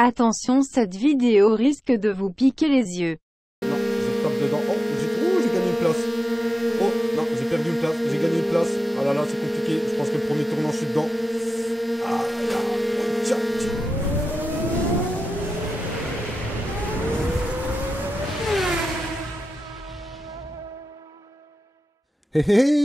Attention cette vidéo risque de vous piquer les yeux.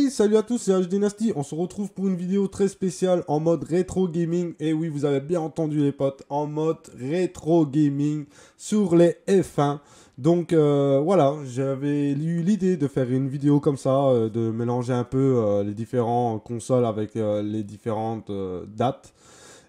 Salut à tous, c'est H Dynasty. On se retrouve pour une vidéo très spéciale en mode rétro gaming. Et oui, vous avez bien entendu les potes, en mode rétro gaming sur les F1. Donc euh, voilà, j'avais eu l'idée de faire une vidéo comme ça, euh, de mélanger un peu euh, les différents consoles avec les différentes dates.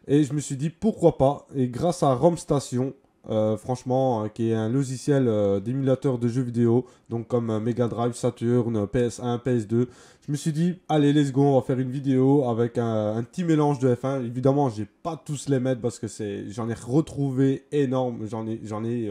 Et je me suis dit pourquoi pas? Et grâce à Rome Station, franchement, qui est un logiciel d'émulateur de jeux vidéo, donc comme Mega Drive, Saturn, PS1, PS2. Je me suis dit, allez, let's go, on va faire une vidéo avec un, petit mélange de F1. Évidemment, j'ai pas tous les mettre parce que j'en ai retrouvé énorme. J'en ai,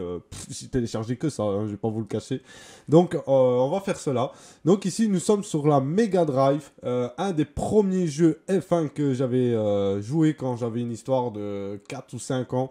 j'ai téléchargé que ça, hein, je vais pas vous le cacher. Donc, on va faire cela. Donc ici, nous sommes sur la Mega Drive, un des premiers jeux F1 que j'avais joué quand j'avais une histoire de 4 ou 5 ans.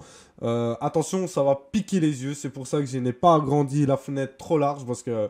attention, ça va piquer les yeux. C'est pour ça que je n'ai pas agrandi la fenêtre trop large parce que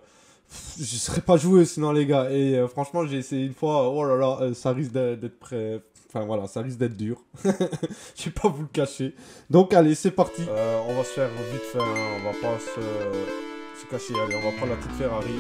je je serais pas joué sinon les gars. Et euh, franchement, j'ai essayé une fois. Oh là là, euh, ça risque d'être prêt. Enfin voilà, ça risque d'être dur. je vais pas vous le cacher. Donc allez, c'est parti. Euh, on va se faire vite fait. Hein. On va pas se, cacher. Allez, on va prendre la petite Ferrari.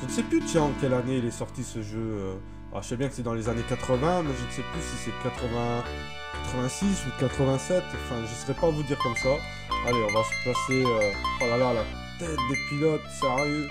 Je ne sais plus, tiens, en quelle année il est sorti ce jeu. Ah, je sais bien que c'est dans les années 80, mais je ne sais plus si c'est 80. 86 ou 87, enfin je serais pas à vous dire comme ça. Allez, on va se placer... Euh, oh là là, la tête des pilotes, sérieux.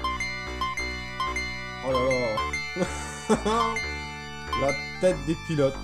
Oh là là. la tête des pilotes.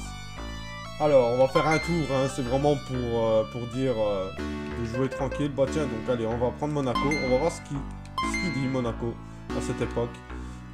Alors, on va faire un tour, hein. c'est vraiment pour, euh, pour dire euh, de jouer tranquille. Bah tiens, donc allez, on va prendre Monaco, on va voir ce qu'il ce dit Monaco à cette époque.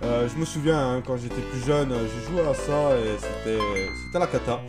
je me souviens, hein, quand j'étais plus jeune, j'ai joué à ça et c'était la cata.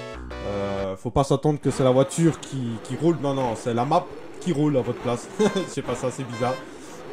Euh, faut pas s'attendre que c'est la voiture qui, qui, roule. Non, non, c'est la map qui roule à votre place. Je sais pas, ça c'est bizarre.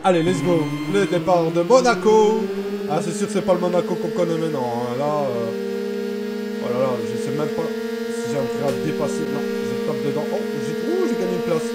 Allez, let's go. Le départ de Monaco. Ah, c'est sûr c'est pas le Monaco qu'on connaît maintenant. Hein. Là, euh... oh là là, je sais même pas si j'arriverai à dépasser. Non, je tape dedans. Oh, j'ai gagné une place.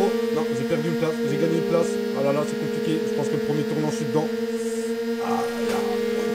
Oh, non, j'ai perdu une place. J'ai gagné une place. Ah là là, c'est compliqué. Je pense que le premier tournant, je suis dedans. Ah là,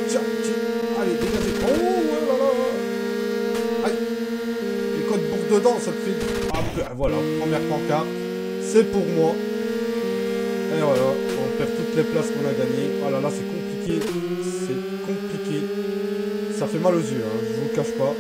tiens, tiens. Allez, dégagez. Oh dedans, ça te fait... Ah, voilà, première pancarte, c'est pour moi. Et voilà, on perd toutes les places qu'on a gagnées. Oh là là, c'est compliqué, c'est compliqué. Ça fait mal aux yeux, hein, je vous le cache pas.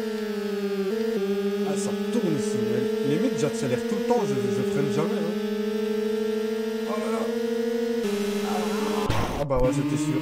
Ah, ça tourne ici, mais limite j'accélère tout le temps, je, freine jamais. Hein. Oh. Ah bah ouais, c'était sûr.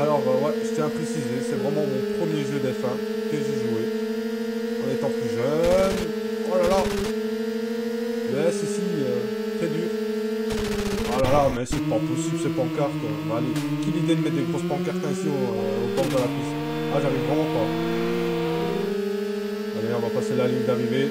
Alors, bah ouais, je tiens à préciser, c'est vraiment mon premier jeu d'F1 que Oh là là, mais c'est pas possible ces pancartes. Bah, allez, qui l'idée de mettre des grosses pancartes ainsi au, euh, au bord de la piste? Ah, j'arrive vraiment pas. Allez, on va passer la ligne d'arrivée.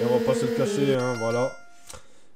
Et on va pas se le cacher, hein, voilà.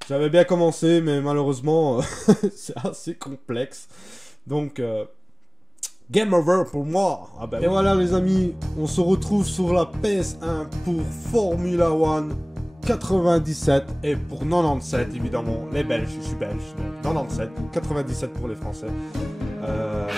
J'avais bien commencé, mais malheureusement, c'est assez complexe. Donc, euh, Game over pour moi. Ah ben Et voilà les amis, on se retrouve sur la PS1 pour Formula One 97 et pour 97 évidemment les Belges, je suis belge, donc 97, 97 pour les Français. Euh,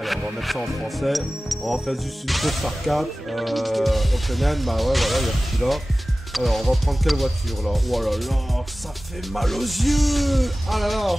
allez, on va mettre ça en français. On va faire juste une course arcade. Euh, optionnelle, bah ouais, voilà, il y a celui-là. Alors, on va prendre quelle voiture là? Oh là là, ça fait mal aux yeux Ah là là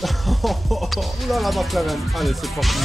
Oula la McLaren Allez c'est parti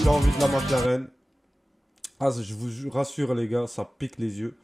J'ai envie de la McLaren Ah je vous rassure les gars Ça pique les yeux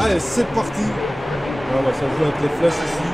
Allez c'est parti. Voilà ça joue avec les flèches ici.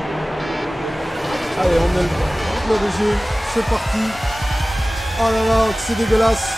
Allez on met le jeu C'est parti. Oh là là c'est dégueulasse.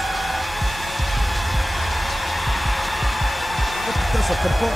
Oh putain ça fait pas.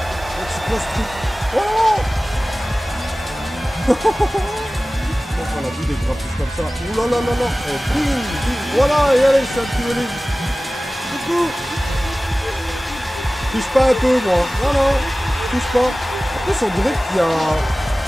C'est quoi ce truc Oh On a vu des graphismes comme ça. Ouh là là là Et boum, boum Voilà, et allez, c'est un petit Touche pas un peu, moi. Non, non, touche pas. En plus, on dirait qu'il y a...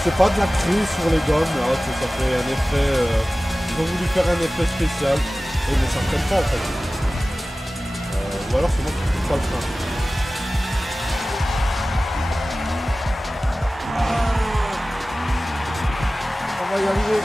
C'est pas de la crise sur les gommes, là. Ça fait un effet... Euh... Ils ont voulu faire un effet spécial. Et mais ça ne freine pas en fait. Euh, ou alors c'est moi qui trouve pas le frein. On va y arriver.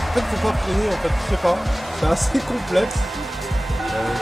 En fait, faut pas freiner, en fait, je sais pas. C'est assez complexe.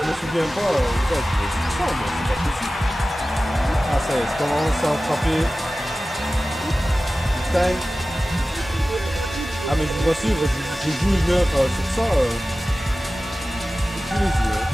Je me souviens pas. Euh, je ça, mais c'est pas possible. Ah, ça y est, je commence à frapper. Putain. Ah, mais je vous rassure, j'ai joué une heure euh, sur ça. Euh... Tous les hein.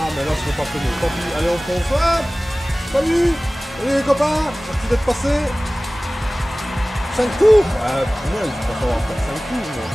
Ah, mais là, je peux pas freiner. Tant pis, allez, on fonce. Ah Salut Salut les copains Merci d'être passé 5 tours Ah, moi, je pense avoir faire 5 tours, moi.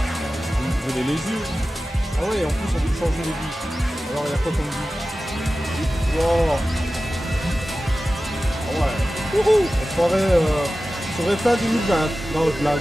Vous me brûlez les yeux. Ah ouais, en plus, on peut changer les vies. Alors, il y a quoi comme vie Wow Ah ouais. Wouhou On ferait... Euh, j'aurais fait 2020. Non, je blague.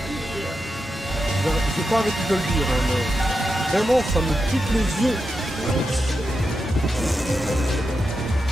Je vais pas arrêter de le dire, hein, mais... Vraiment, ça me pique les yeux.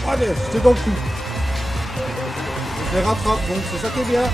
Allez, j'étais dans le coup. Je les rattrape, donc c'est ça qui est bien.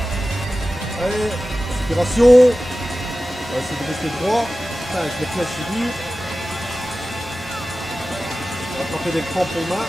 Allez, inspiration. On va essayer de rester droit. Putain, dur. On va attraper des aux mains.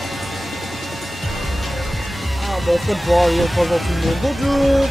Ah, bah en fait, bon, allez, on passe dans tout le monde. Bonjour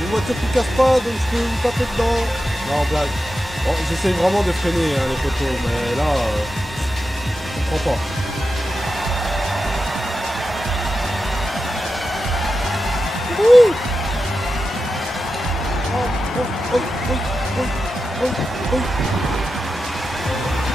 Une voiture qui casse pas, donc je peux me taper dedans. Non, blague. Bon, j'essaye vraiment de freiner, hein, les photos, mais là, euh, je comprends pas. Oh.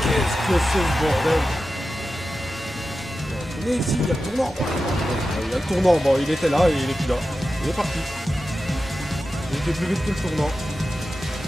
Qu'est-ce que c'est ce bordel? Venez ici, il y a le tournant Il y a le tournant, bon, il était là et il est plus là. Il est parti. Il était plus vite que le tournant.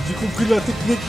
J'ai compris la technique.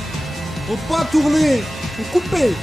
Faut pas tourner Faut couper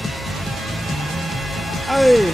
Allez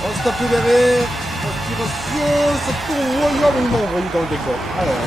On se taper derrière. Inspiration, ça tourne. Oh, il m'a envoyé dans le décor. Alors.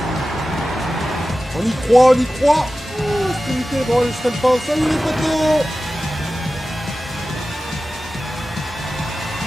On y croit, on y croit. Oh, extrémité, bon, allez, je freine pas. Salut les potos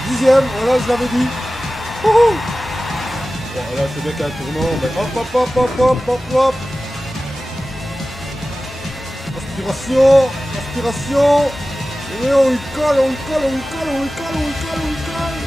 Dixième, voilà, je l'avais dit. Wouhou Bon, là, qu'il y a un tournant, mais hop, hop, hop, hop, hop, hop, hop. Inspiration, inspiration. Et on y colle, on y colle, on y colle, on y colle, on y colle, on y colle.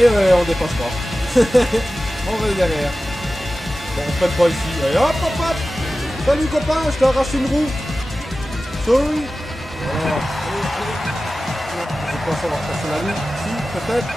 Et ouais, on dépasse pas. on va derrière. Bon, on freine pas ici. Allez, hop, hop, hop. Salut copain, je t'ai arraché une roue. Sorry. Voilà. Avoir passé la ligne. Si, peut-être.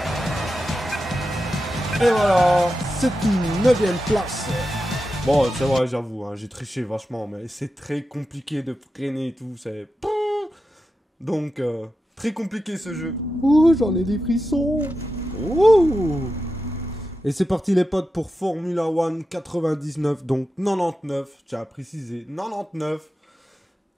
Et voilà, c'est une neuvième place. Bon, c'est vrai, j'avoue, hein, j'ai triché vachement, mais c'est très compliqué de freiner et tout, c'est... Donc, euh, très compliqué ce jeu. Ouh, j'en ai des frissons Ouh Et c'est parti les potes pour Formula One 99, donc 99, tiens à préciser, 99.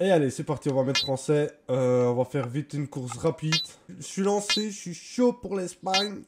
Et allez, c'est parti, on va mettre français, euh, on va faire vite une course rapide. Je suis lancé, je suis chaud pour l'Espagne.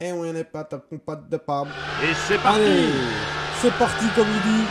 Et on n'est pas ta compote de pomme. Et c'est parti Allez, c'est parti comme il dit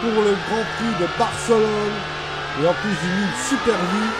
pour le Grand Prix de Barcelone. Et en plus j'ai mis une super vue.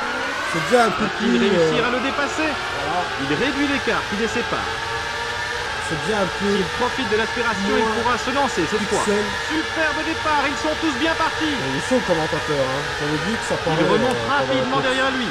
C'est déjà un peu Il plus. réussir euh, à le dépasser voilà, Il réduit l'écart qui les sépare. C'est déjà un peu Il profite de l'aspiration, il pourra se lancer cette fois. Superbe départ, ils sont tous bien partis. Et Ils sont commentateurs, hein. J'avais dit que ça Il parlait. remonte euh, rapidement derrière lui.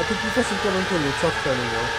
Un peu plus facile quand même que ça freine au moins.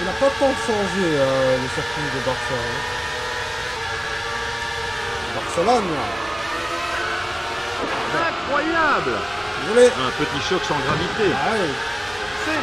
Il a pas tant changé euh, le circuit de Barça. hein. Barcelone. Incroyable. Un petit choc sans gravité. Allez. C'est...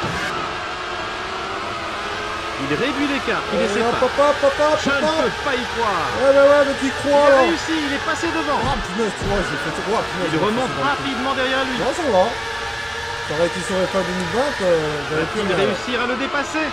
Il réduit l'écart qui les Euh, sépare. papa, papa, Je ne papa. peux pas y croire. Ouais, ouais, ouais, mais tu Il crois, a là. réussi, il est passé devant. Ah, punaise, tu vois, j'ai fait... Oh, punaise, Il remonte rapidement derrière lui. Non, ça va. Ça aurait été sur les fins 2020, euh, j'avais pu... Euh, réussir à le dépasser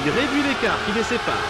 Il réduit l'écart qui les sépare.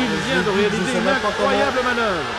Il je vient de réaliser une pas incroyable manœuvre.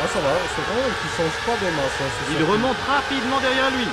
Ah, ça va, c'est vrai qu'il change pas des masses. Hein, ce Il remonte rapidement derrière lui.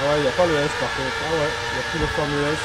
Ouais, il n'y a pas le S par contre. Ah ouais, il n'y a plus le fameux S.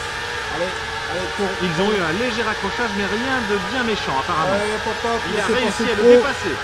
Allez, allez, tourne. Ils ont eu un léger accrochage, mais rien de bien méchant apparemment. Papa, Il a réussi à le dépasser.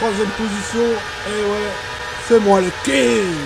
Troisième position. Et ouais, c'est moi le king.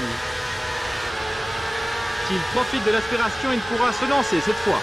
S'il profite de l'aspiration, il pourra se lancer cette fois.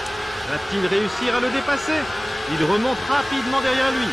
Va-t-il réussir à le dépasser? Il remonte rapidement derrière lui.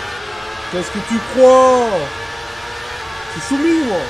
Qu'est-ce que tu crois? Je suis soumis, moi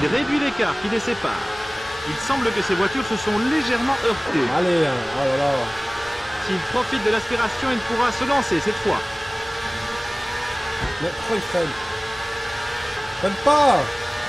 Il réduit l'écart qui les sépare. Il semble que ces voitures se sont légèrement heurtées. Allez, hein. oh là là. S'il profite de l'aspiration, il pourra se lancer cette fois. Mais pourquoi il freine? Freine pas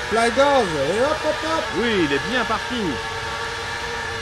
Fly gaz Et hop, hop, hop Oui, il est bien parti.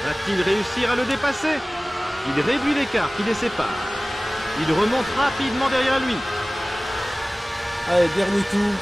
Va-t-il réussir à le dépasser? Il réduit l'écart qui les sépare. Il remonte rapidement derrière lui. Allez, dernier tour.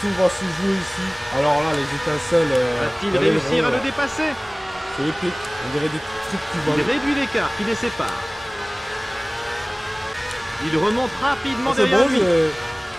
Tout va se jouer ici. Alors là, les étincelles... euh, Va-t-il réussir à le dépasser C'est épique. On dirait des trucs qui Il volent. réduit l'écart qui les sépare. Il remonte rapidement Ah, derrière bon, lui.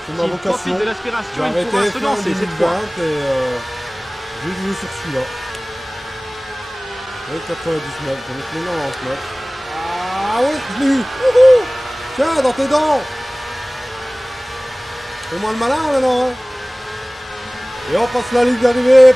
c'est ma vocation. de l'aspiration, il pourra se lancer cette 2020 fois. et euh, je vais jouer sur celui-là. Oui, 99, j'en ai pris 99. Ah oui, je l'ai eu Tiens, dans tes dents Fais-moi le malin maintenant hein. Et on passe la ligne d'arrivée.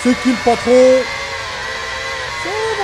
C'est qui le patron? C'est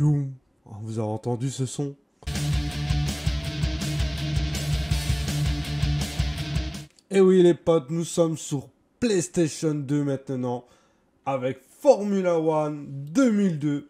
moi. Oh, Vous avez entendu ce son? Et oui les potes, nous sommes sur PlayStation 2 maintenant avec Formula One 2002.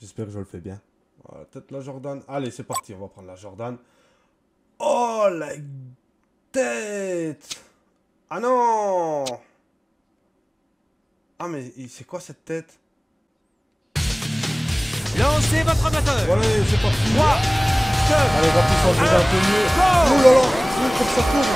J'espère que je le fais bien. Voilà, peut-être la Jordan. Allez, c'est parti, on va prendre la Jordan. Oh la tête Ah non Ah mais c'est quoi cette tête? Lancez votre moteur Voilà, c'est parti. 3, 2, Allez, va plus en un peu mieux. Oh là là, comme ça tourne.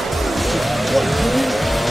Oh.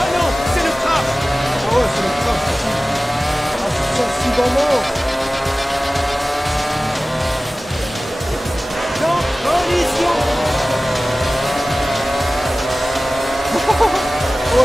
Ah non, c'est le crash Ah ouais, c'est le ici. Ah, c'est sensiblement. Dans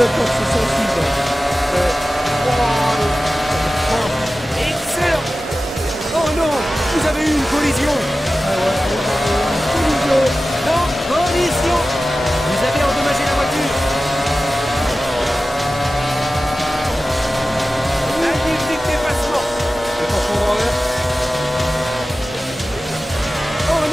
Oh, la course,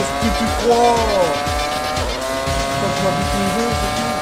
Qu'est-ce que tu crois Quand tu m'as jeu, c'est tout.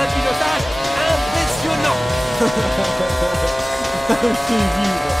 Un pilotage impressionnant C'est vivre.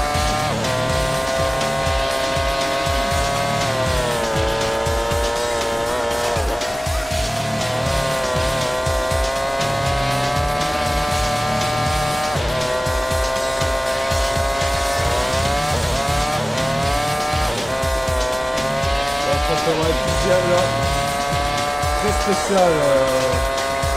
Spécial. euh,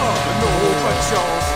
Oh non, pas de chance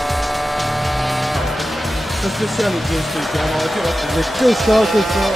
Très spécial le joystick. Hein. Dans la voiture, on faisait que ça, que ça.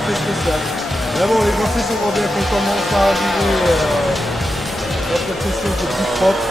Très spécial. Mais bon, les on voit bien qu'on commence à arriver euh, à quelque chose de plus propre.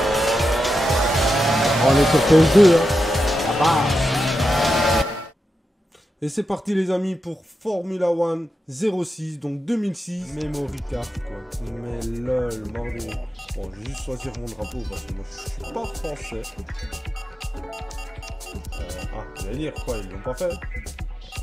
On est sur PS2, hein. Et c'est parti les amis pour Formula One 06, donc 2006, Memory Card quoi. Mais lol, mordé. Bon, je vais juste choisir mon drapeau parce que moi je suis pas français. Euh, ah, j'allais dire quoi, ils l'ont pas fait?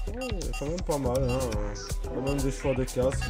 Ouais, quand même pas mal, hein. Quand même des choix de casque.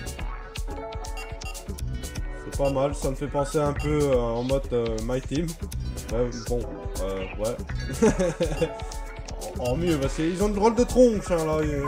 C'est pas mal, ça me fait penser un peu euh, en mode euh, My Team. Ouais, bon, euh, ouais. en mieux, parce qu'ils ont une drôle de tronche, hein, là. euh,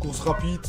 course rapide.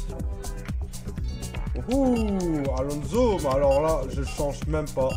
Ouh, Alonso, mais alors là, je change même pas.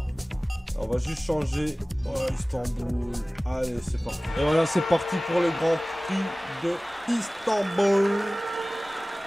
On va juste changer. Ouais, Istanbul. Allez, c'est parti. Et voilà, c'est parti pour le Grand Prix de Istanbul.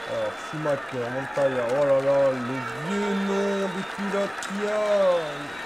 Alors, Schumacher, Montoya, oh là là, le vieux nom des pilotes qu'il y a.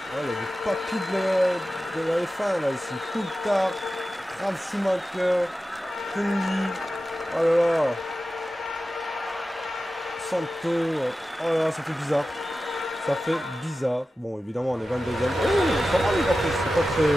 Ouais, il y a des papis de la, de la F1 là ici. Coulthard, Ralf Schumacher, Kunli, oh là là. Santo, oh là là, ça fait bizarre. Ça fait bizarre. Bon, évidemment, on est 22ème. Oh, ça va les gars, c'est pas très...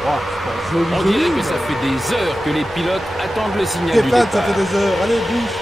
C'est pas joli, On joli, dirait que mais- ça fait des heures que les pilotes attendent le signal du départ. ça fait des heures. Allez, bouge.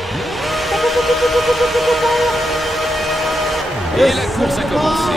Et la course a commencé.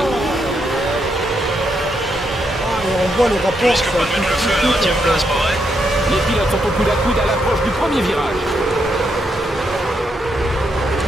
Ah, on voit les rapports. ça pas de mettre le feu à la 20 place, pas vrai Les pilotes sont au coude à coude à l'approche du premier virage.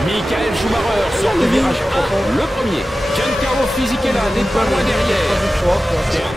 Michael Schumacher sort le virage 1, le premier. Giancarlo Fisichella n'est pas loin derrière.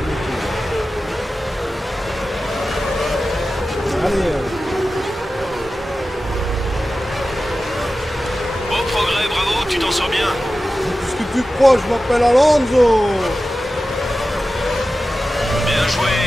Allez, Beau progrès, bravo, tu t'en sors bien. qu'est-ce que tu crois Je m'appelle Alonso? Bien joué.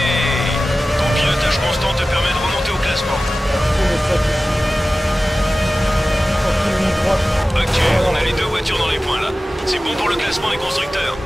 Ok, on a les deux voitures dans les points là. C'est bon pour le classement des constructeurs.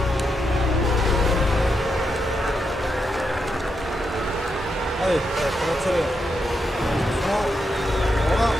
Allez, on accélère. Voilà.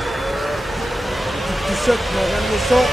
Petite touchette, mais rien de méchant.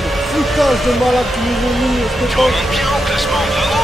Le foutage de malade qu'ils nous ont mis. Tu remontes bien au classement, bravo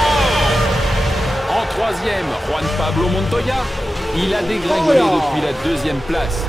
En troisième, Juan Pablo Montoya. Il a dégringolé depuis la deuxième place.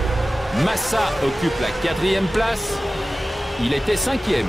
Massa occupe la quatrième place. Il était cinquième.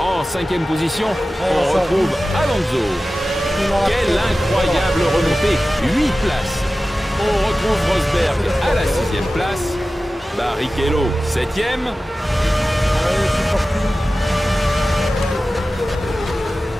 En cinquième position, on retrouve Alonso. Quelle incroyable remontée 8 places On retrouve Rosberg à la sixième place. Barrichello, septième.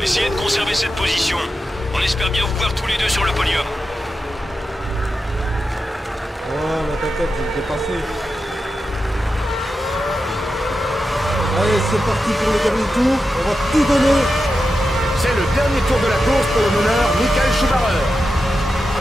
Essayez de conserver cette position. On espère bien vous voir tous les deux sur le podium. Ouais, mais t'inquiète, je vais dépasser. Allez, c'est parti pour le dernier tour. On va tout donner. C'est le dernier tour de la course pour le meneur Michael Schumacher.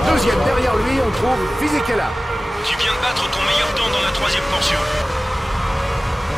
Deuxième derrière lui, on trouve Fisichella. Tu viens de battre ton meilleur temps dans la troisième portion.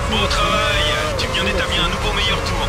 Beau travail, tu viens d'établir un nouveau meilleur tour.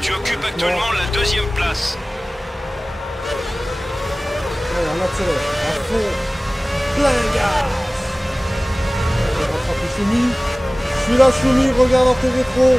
Tu occupes actuellement la deuxième place. Allez, on accélère. À fond. Rattraper Choumi. Je suis là, Choumi. Regarde dans tes rétros.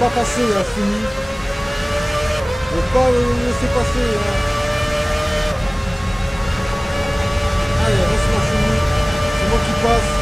Pas passer, hein, Choumi. Ne pas le laisser passer, hein. Allez, reste là, Choumi. C'est moi qui passe.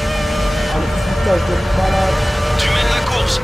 De malade. Tu mènes la course.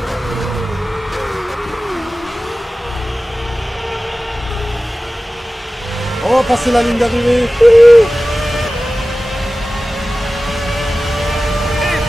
On va passer la ligne d'arrivée. Et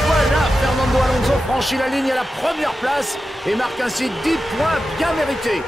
voilà, Fernando Alonso franchit la ligne à la première place et marque ainsi 10 points bien mérités.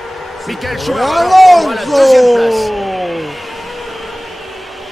Michael Schumacher prend la deuxième place.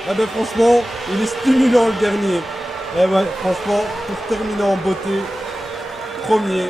Ah ben franchement, il est stimulant le dernier. Eh ouais, franchement, pour terminer en beauté, premier.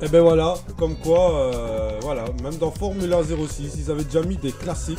Et ben voilà, comme quoi, euh, voilà, même dans Formula 06, ils avaient déjà mis des classiques.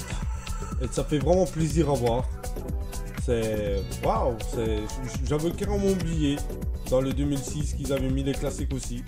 Et ça fait vraiment plaisir à voir. C'est. Waouh! J'avais carrément oublié dans le 2006 qu'ils avaient mis les classiques aussi.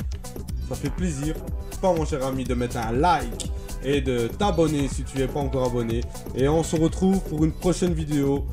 Ça fait plaisir. Pas mon cher ami de mettre un like et de t'abonner si tu n'es pas encore abonné. Et on se retrouve pour une prochaine vidéo.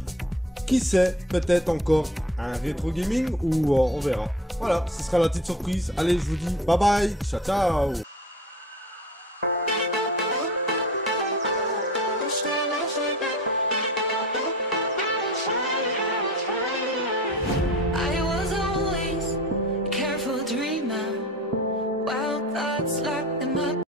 Qui sait, peut-être encore un rétro gaming ou euh, on verra. Voilà, ce sera la petite surprise. Allez, je vous dis bye bye, ciao ciao